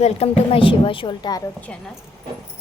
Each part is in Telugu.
Welcome to my Shiva soul tarot channel.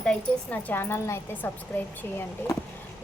దయచేసి నా ఛానల్ని అయితే సబ్స్క్రైబ్ చేయండి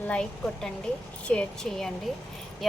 లైక్ కొట్టండి షేర్ చేయండి.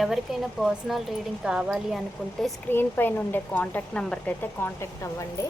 ఎవరికైనా పర్సనల్ రీడింగ్ కావాలి అనుకుంటే స్క్రీన్ పైన ఉండే కాంటాక్ట్ నెంబర్కి అయితే కాంటాక్ట్ అవ్వండి.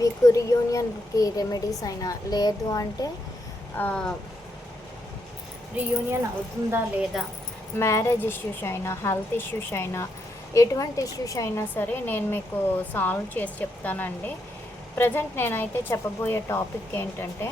మీకు రియూనియన్కి రెమెడీస్ అయినా లేదు అంటే రియూనియన్ అవుతుందా లేదా మ్యారేజ్ ఇష్యూస్ అయినా హెల్త్ ఇష్యూస్ అయినా ఎటువంటి ఇష్యూస్ అయినా సరే నేను మీకు సాల్వ్ చేసి చెప్తానండి. ప్రజెంట్ నేనైతే చెప్పబోయే టాపిక్ ఏంటంటే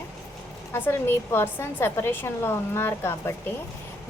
అసలు మీ పర్సన్ సెపరేషన్లో ఉన్నారు కాబట్టి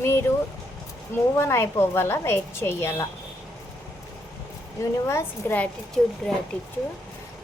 మీరు మూవ్ అన్ అయిపోవాలా వెయిట్ చేయాలా? యూనివర్స్ గ్రాటిట్యూడ్ గ్రాటిట్యూడ్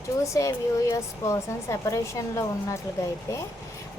చూసే వ్యూయర్స్ కోసం సెపరేషన్లో ఉన్నట్లుగా అయితే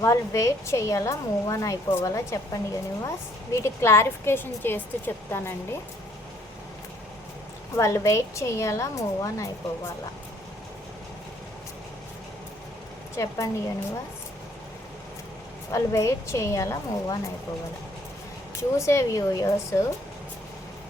వాళ్ళు వెయిట్ చేయాలా మూవ్ ఆన్ అయిపోవాలా చెప్పండి యూనివర్స్ వీటికి క్లారిఫికేషన్ చేస్తూ చెప్తానండి. వాళ్ళు వెయిట్ చేయాలా మూవ్ ఆన్ అయిపోవాలా? చెప్పండి యూనివర్స్. వాళ్ళు వెయిట్ చేయాలా మూవ్ ఆన్ అయిపోవాలా? చూసే వ్యూయర్స్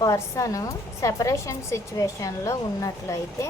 పర్సన్ సెపరేషన్ సిచ్యువేషన్లో ఉన్నట్లయితే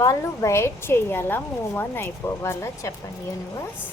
వాళ్ళు వెయిట్ చేయాలా మూవ్ ఆన్ అయిపోవాలా? చెప్పండి యూనివర్స్.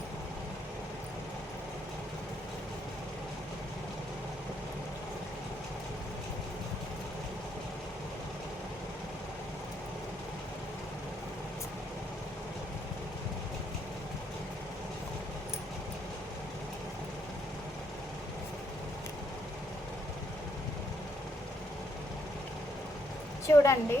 చూడండి.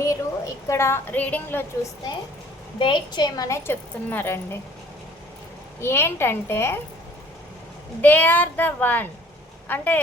మీరు ఇక్కడ రీడింగ్లో చూస్తే వెయిట్ చేయమనే చెప్తున్నారండి. ఏంటంటే దే ఆర్ ద వన్ అంటే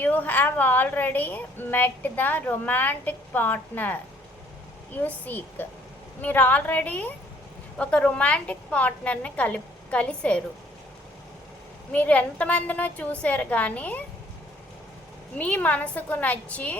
you have already met the romantic partner you seek మీరు ఆల్రెడీ ఒక రొమాంటిక్ పార్ట్నర్ని కలి కలిశారు. మీరు ఎంతమందినో చూశారు కానీ మీ మనసుకు నచ్చి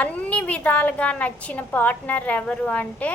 అన్ని విధాలుగా నచ్చిన పార్ట్నర్ ఎవరు అంటే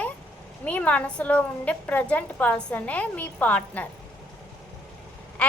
మీ మనసులో ఉండే ప్రజెంట్ పర్సనే మీ పార్ట్నర్.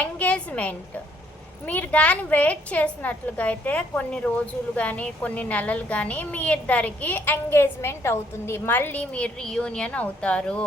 ఎంగేజ్మెంట్. మీరు కానీ వెయిట్ చేసినట్లుగా అయితే కొన్ని రోజులు కానీ కొన్ని నెలలు కానీ మీ ఇద్దరికి ఎంగేజ్మెంట్ అవుతుంది. మళ్ళీ మీరు రియూనియన్ అవుతారు.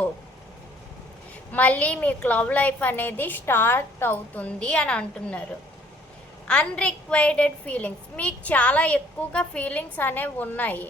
మళ్ళీ మీకు లవ్ లైఫ్ అనేది స్టార్ట్ అవుతుంది అని అంటున్నారు. అన్రిక్వైర్డెడ్ ఫీలింగ్స్ మీకు చాలా ఎక్కువగా ఫీలింగ్స్ అనేవి ఉన్నాయి.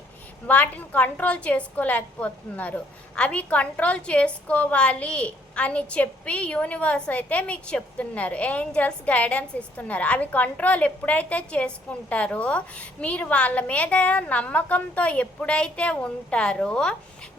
వాటిని కంట్రోల్ చేసుకోలేకపోతున్నారు. అవి కంట్రోల్ చేసుకోవాలి అని చెప్పి యూనివర్స్ అయితే మీకు చెప్తున్నారు. ఏంజల్స్ గైడెన్స్ ఇస్తున్నారు. అవి కంట్రోల్ ఎప్పుడైతే చేసుకుంటారో మీరు వాళ్ళ మీద నమ్మకంతో ఎప్పుడైతే ఉంటారో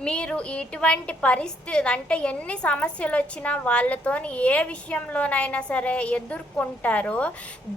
మీరు ఇటువంటి పరిస్థితి అంటే ఎన్ని సమస్యలు వచ్చినా వాళ్ళతో ఏ విషయంలోనైనా సరే ఎదుర్కొంటారో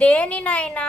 దేనినైనా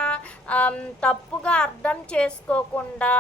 తప్పుగా అర్థం చేసుకోకుండా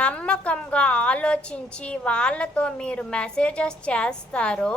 నమ్మకంగా ఆలోచించి వాళ్ళతో మీరు మెసేజెస్ చేస్తారో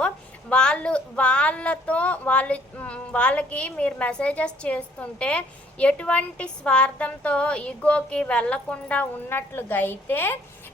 వాళ్ళు వాళ్ళతో వాళ్ళు వాళ్ళకి మీరు మెసేజెస్ చేస్తుంటే ఎటువంటి స్వార్థంతో ఈగోకి వెళ్ళకుండా ఉన్నట్లుగా అయితే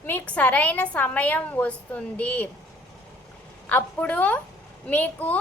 మీకు సరైన సమయం వస్తుంది. అప్పుడు మీకు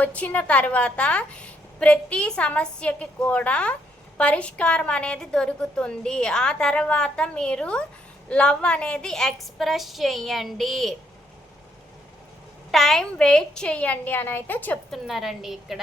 వచ్చిన తర్వాత ప్రతి సమస్యకి కూడా పరిష్కారం అనేది దొరుకుతుంది. ఆ తర్వాత మీరు లవ్ అనేది ఎక్స్ప్రెస్ చేయండి. టైం వెయిట్ చేయండి అని అయితే చెప్తున్నారండి ఇక్కడ.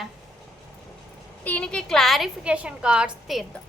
దీనికి క్లారిఫికేషన్ కార్డ్స్ తీద్దాం.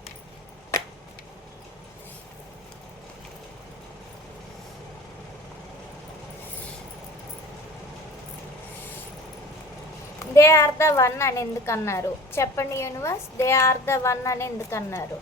దే ఆర్ ద వన్ అని ఎందుకు అన్నారు చెప్పండి universe. They are the one అని ఎందుకు అన్నారు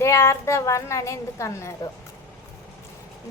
దే ఆర్ ద వన్ అని ఎందుకు అన్నారు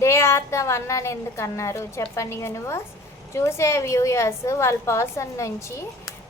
దే ఆర్ ద వన్ అని ఎందుకు అన్నారు చెప్పండి యూనివర్స్. చూసే వ్యూయర్స్ వాళ్ళ పర్సన్ నుంచి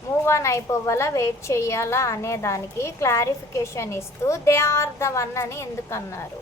మూవ్ ఆన్ అయిపోవాలా? వెయిట్ చేయాలా? అనే దానికి క్లారిఫికేషన్ ఇస్తూ దే ఆర్ ద వన్ అని ఎందుకు అన్నారు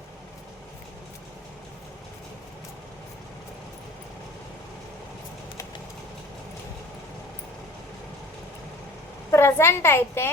ప్రజెంట్ అయితే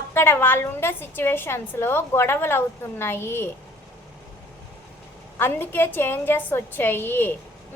అక్కడ వాళ్ళు ఉండే సిచ్యువేషన్స్లో గొడవలు అవుతున్నాయి అందుకే చేంజెస్ వచ్చాయి.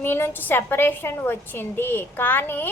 మీ నుంచి సెపరేషన్ వచ్చింది. కానీ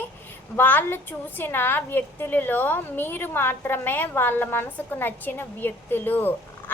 వాళ్ళు చూసిన వ్యక్తులలో మీరు మాత్రమే వాళ్ళ మనసుకు నచ్చిన వ్యక్తులు.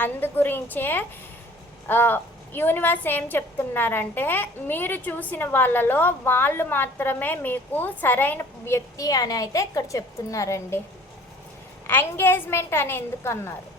అందు గురించే యూనివర్స్ ఏం చెప్తున్నారంటే మీరు చూసిన వాళ్ళలో వాళ్ళు మాత్రమే మీకు సరైన వ్యక్తి అని అయితే ఇక్కడ చెప్తున్నారండి. ఎంగేజ్మెంట్ అని ఎందుకన్నారు?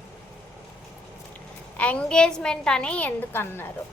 ఎంగేజ్మెంట్ అని ఎందుకన్నారు?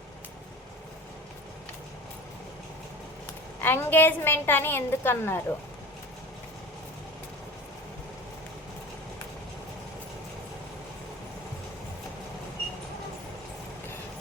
ఎంగేజ్మెంట్ అని ఎందుకు అన్నారు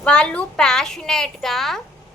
వాళ్ళు ప్యాషనేట్గా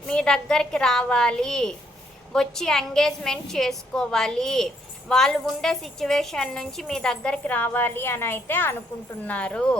మీ దగ్గరికి రావాలి వచ్చి ఎంగేజ్మెంట్ చేసుకోవాలి వాళ్ళు ఉండే సిచ్యువేషన్ నుంచి మీ దగ్గరికి రావాలి అని అయితే అనుకుంటున్నారు.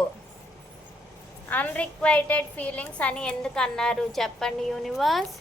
అన్రిక్వైటెడ్ ఫీలింగ్స్ అని ఎందుకు అన్నారు చెప్పండి యూనివర్స్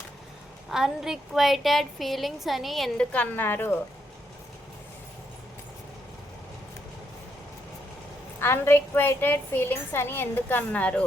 అన్రిక్వైటెడ్ ఫీలింగ్స్ అని ఎందుకన్నారు? అన్రిక్వైటెడ్ ఫీలింగ్స్ అని ఎందుకన్నారు?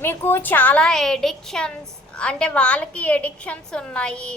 మీకు చాలా ఎడిక్షన్స్ అంటే వాళ్ళకి ఎడిక్షన్స్ ఉన్నాయి.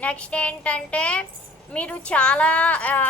నెక్స్ట్ ఏంటంటే మీరు చాలా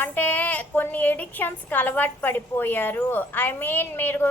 అంటే కొన్ని ఎడిక్షన్స్కి అలవాటు పడిపోయారు. ఐ మీన్ మీరు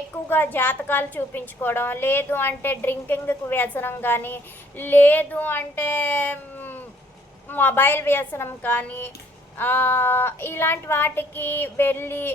ఎక్కువగా జాతకాలు చూపించుకోవడం లేదు అంటే డ్రింకింగ్కి వ్యసనం కానీ లేదు అంటే మొబైల్ వ్యసనం కానీ ఇలాంటి వాటికి వెళ్ళి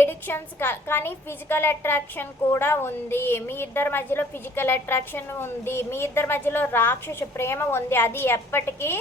ఎడిక్షన్స్ కానీ ఫిజికల్ అట్రాక్షన్ కూడా ఉంది. మీ ఇద్దరి మధ్యలో ఫిజికల్ అట్రాక్షన్ ఉంది. మీ ఇద్దరి మధ్యలో రాక్షస ప్రేమ ఉంది. అది ఎప్పటికీ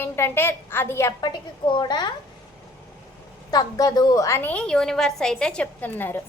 ఏంటంటే అది ఎప్పటికీ కూడా తగ్గదు అని యూనివర్స్ అయితే చెప్తున్నారు.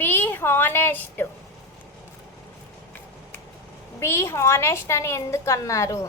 బీ హానెస్ట్ బీ హానెస్ట్ అని ఎందుకు అన్నారు?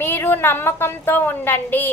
మీరు నమ్మకంతో ఉండండి.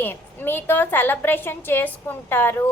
మీతో సెలబ్రేషన్ చేసుకుంటారు.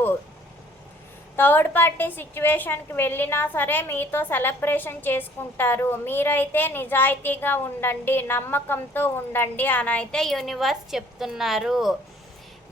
థర్డ్ పార్టీ సిచ్యువేషన్కి వెళ్ళినా సరే మీతో సెలబ్రేషన్ చేసుకుంటారు. మీరైతే నిజాయితీగా ఉండండి నమ్మకంతో ఉండండి అని అయితే యూనివర్స్ చెప్తున్నారు.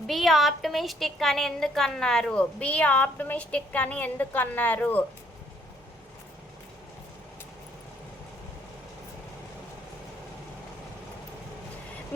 బీ ఆప్టమిస్టిక్ అని ఎందుకన్నారు? బీ ఆప్టమిస్టిక్ అని ఎందుకన్నారు?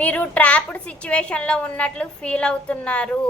మీరు ట్రాప్డ్ సిచ్యువేషన్లో ఉన్నట్లు ఫీల్ అవుతున్నారు.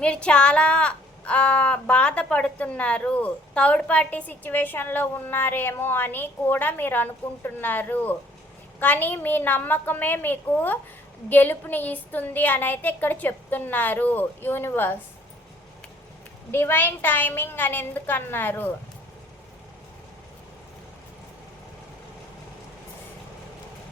మీరు చాలా బాధపడుతున్నారు. థర్డ్ పార్టీ సిచ్యువేషన్లో ఉన్నారేమో అని కూడా మీరు అనుకుంటున్నారు. కానీ మీ నమ్మకమే మీకు గెలుపుని ఇస్తుంది అని అయితే ఇక్కడ చెప్తున్నారు యూనివర్స్. డివైన్ టైమింగ్ అని ఎందుకు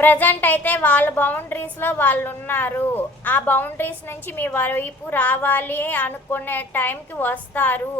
ప్రజెంట్ అయితే వాళ్ళ బౌండరీస్లో వాళ్ళు ఉన్నారు. ఆ బౌండరీస్ నుంచి మీ వైపు రావాలి అనుకునే టైంకి వస్తారు.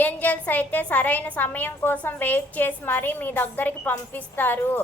ఏంజల్స్ అయితే సరైన సమయం కోసం వెయిట్ చేసి మరీ మీ దగ్గరికి పంపిస్తారు.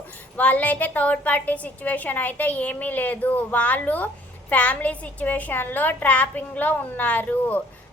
వాళ్ళైతే థర్డ్ పార్టీ సిచ్యువేషన్ అయితే ఏమీ లేదు. వాళ్ళు ఫ్యామిలీ సిచ్యువేషన్లో ట్రాపింగ్లో ఉన్నారు.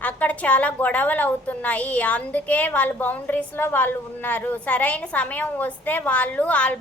అక్కడ చాలా గొడవలు అవుతున్నాయి. అందుకే వాళ్ళ బౌండరీస్లో వాళ్ళు ఉన్నారు. సరైన సమయం వస్తే వాళ్ళు వాళ్ళ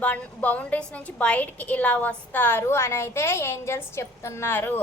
బౌండరీస్ నుంచి బయటికి ఇలా వస్తారు అని అయితే ఏంజల్స్ చెప్తున్నారు.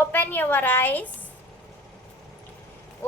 Open your eyes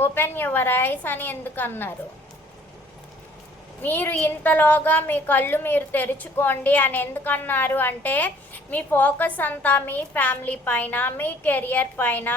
open your eyes అని ఎందుకు అన్నారు? మీరు ఇంతలోగా మీ కళ్ళు మీరు తెరుచుకోండి అని ఎందుకన్నారు అంటే మీ ఫోకస్ అంతా మీ ఫ్యామిలీ పైన మీ కెరియర్ పైన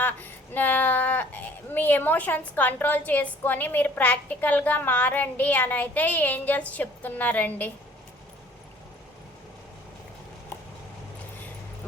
మీ ఎమోషన్స్ కంట్రోల్ చేసుకొని మీరు ప్రాక్టికల్గా మారండి అని అయితే ఏంజల్స్ చెప్తున్నారండి.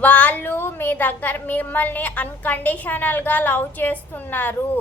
వాళ్ళు మీ దగ్గర మిమ్మల్ని అన్కండిషనల్గా లవ్ చేస్తున్నారు.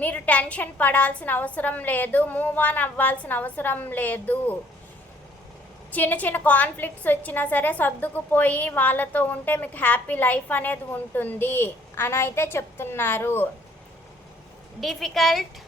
మీరు టెన్షన్ పడాల్సిన అవసరం లేదు మూవ్ ఆన్ అవ్వాల్సిన అవసరం లేదు. చిన్న చిన్న కాన్ఫ్లిక్ట్స్ వచ్చినా సరే సర్దుకుపోయి వాళ్ళతో ఉంటే మీకు హ్యాపీ లైఫ్ అనేది ఉంటుంది అని అయితే చెప్తున్నారు. డిఫికల్ట్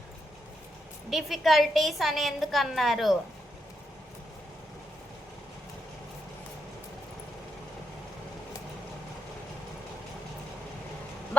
డిఫికల్టీస్ అని ఎందుకన్నారు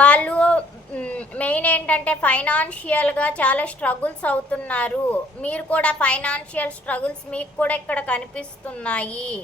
వాళ్ళు మెయిన్ ఏంటంటే ఫైనాన్షియల్గా చాలా స్ట్రగుల్స్ అవుతున్నారు. మీరు కూడా ఫైనాన్షియల్ స్ట్రగుల్స్ మీకు కూడా ఇక్కడ కనిపిస్తున్నాయి.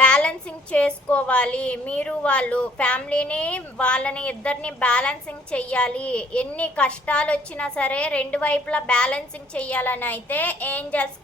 బ్యాలెన్సింగ్ చేసుకోవాలి. మీరు వాళ్ళు ఫ్యామిలీని వాళ్ళని ఇద్దరిని బ్యాలెన్సింగ్ చెయ్యాలి. ఎన్ని కష్టాలు వచ్చినా సరే రెండు వైపులా బ్యాలెన్సింగ్ చెయ్యాలని అయితే ఏంజల్స్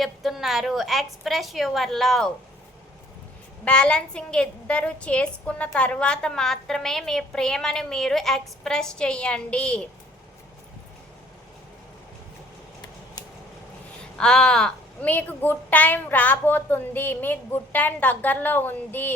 చెప్తున్నారు. ఎక్స్ప్రెస్ యువర్ లవ్ బ్యాలెన్సింగ్ ఇద్దరు చేసుకున్న తర్వాత మాత్రమే మీ ప్రేమని మీరు ఎక్స్ప్రెస్ చెయ్యండి మీకు గుడ్ టైం రాబోతుంది. మీకు గుడ్ టైం దగ్గరలో ఉంది.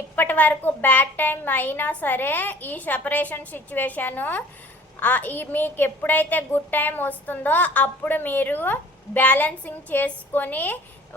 ఇప్పటి వరకు బ్యాడ్ టైం అయినా సరే ఈ సెపరేషన్ సిచ్యువేషను ఈ మీకు ఎప్పుడైతే గుడ్ టైం వస్తుందో అప్పుడు మీరు బ్యాలెన్సింగ్ చేసుకొని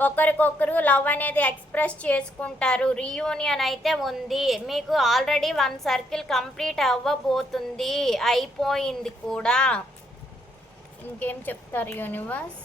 ఒకరికొకరు లవ్ అనేది ఎక్స్ప్రెస్ చేసుకుంటారు. రీయూనియన్ అయితే ఉంది. మీకు ఆల్రెడీ వన్ సర్కిల్ కంప్లీట్ అవ్వబోతుంది. అయిపోయింది కూడా. ఇంకేం చెప్తారు universe?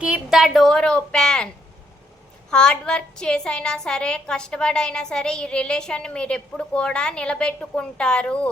Keep the door open hard work చేసైనా సరే కష్టపడైనా సరే ఈ రిలేషన్ మీరు ఎప్పుడు కూడా నిలబెట్టుకుంటారు.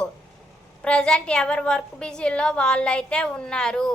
ప్రజెంట్ ఎవరి వర్క్ బిజీలో వాళ్ళైతే ఉన్నారు.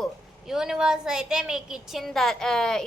యూనివర్స్ అయితే మీకు ఇచ్చిన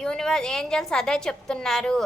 యూనివర్స్ ఏంజల్స్ అదే చెప్తున్నారు.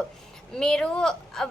మీరు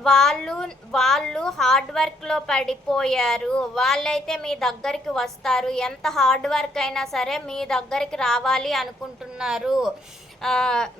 వాళ్ళు వాళ్ళు హార్డ్ వర్క్లో పడిపోయారు. వాళ్ళైతే మీ దగ్గరికి వస్తారు. ఎంత హార్డ్ వర్క్ అయినా సరే మీ దగ్గరికి రావాలి అనుకుంటున్నారు.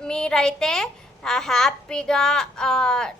మీరైతే హ్యాపీగా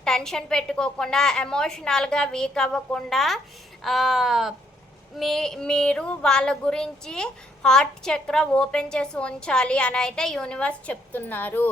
టెన్షన్ పెట్టుకోకుండా ఎమోషనల్గా వీక్ అవ్వకుండా మీ మీరు వాళ్ళ గురించి హార్ట్ చక్ర ఓపెన్ చేసి ఉంచాలి అని అయితే యూనివర్స్ చెప్తున్నారు.